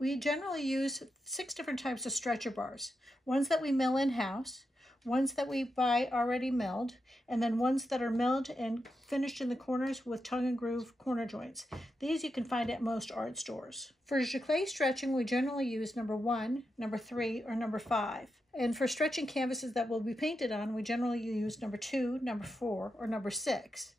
We generally use six different types of stretcher bars ones that we mill in house, ones that we buy already milled, and then ones that are milled and finished in the corners with tongue and groove corner joints. These you can find at most art stores. For giclée stretching, we generally use number one, number three, or number five. And for stretching canvases that will be painted on, we generally use number two, number four, or number six,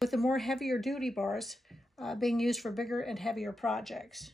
with the more heavier duty bars uh, being used for bigger and heavier projects.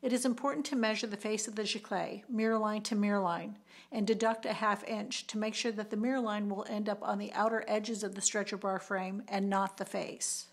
It is important to measure the face of the giclée, mirror line to mirror line, and deduct a half inch to make sure that the mirror line will end up on the outer edges of the stretcher bar frame and not the face.